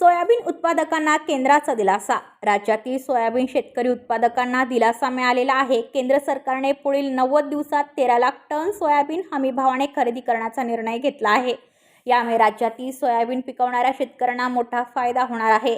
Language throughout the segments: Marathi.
सोयाबीन उत्पादकांना केंद्राचा दिलासा. राज्यातील सोयाबीन शेतकरी उत्पादकांना दिलासा मिळालेला आहे. केंद्र सरकारने पुढील नव्वद दिवसात तेरा लाख टन सोयाबीन हमीभावाने खरेदी करण्याचा निर्णय घेतला आहे. यामुळे राज्यातील सोयाबीन पिकवणाऱ्या शेतकऱ्यांना मोठा फायदा होणार आहे.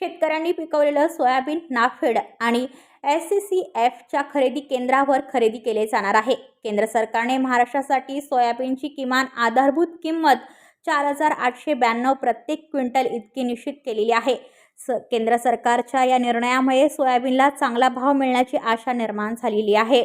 शेतकऱ्यांनी पिकवलेलं सोयाबीन नाफेड आणि एस सी सी एफच्या खरेदी केंद्रावर खरेदी केले जाणार आहे. केंद्र सरकारने महाराष्ट्रासाठी सोयाबीनची किमान आधारभूत किंमत चार हजार आठशे ब्याण्णव प्रत्येक क्विंटल इतकी निश्चित केलेली आहे. स केंद्र सरकारच्या या निर्णयामुळे सोयाबीनला चांगला भाव मिळण्याची आशा निर्माण झालेली आहे.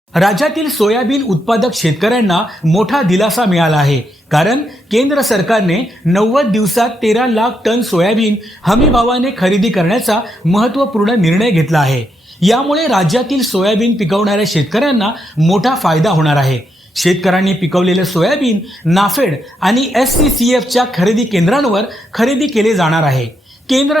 राज्यातील सोयाबीन उत्पादक शेतकऱ्यांना मोठा दिलासा मिळाला आहे. कारण केंद्र सरकारने नव्वद दिवसात तेरा लाख टन सोयाबीन हमीभावाने खरेदी करण्याचा महत्त्वपूर्ण निर्णय घेतला आहे. यामुळे राज्यातील सोयाबीन पिकवणाऱ्या शेतकऱ्यांना मोठा फायदा होणार आहे. शेतकऱ्यांनी पिकवलेले सोयाबीन नाफेड आणि एस सी सी एफच्या खरेदी केंद्रांवर खरेदी केले जाणार आहे. केंद्र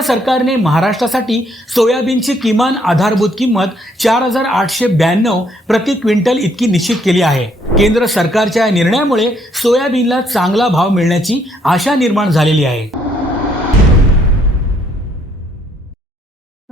सरकारने महाराष्ट्रासाठी सोयाबीनची किमान आधारभूत किंमत चार हजार आठशे ब्याण्णव प्रति क्विंटल इतकी निश्चित केली आहे. केंद्र सरकारच्या या निर्णयामुळे सोयाबीनला चांगला भाव मिळण्याची आशा निर्माण झालेली आहे.